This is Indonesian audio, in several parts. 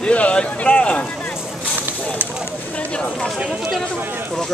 Mira, la entrada. Por lo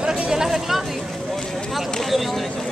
Pero que ya la arregló, ah, pues,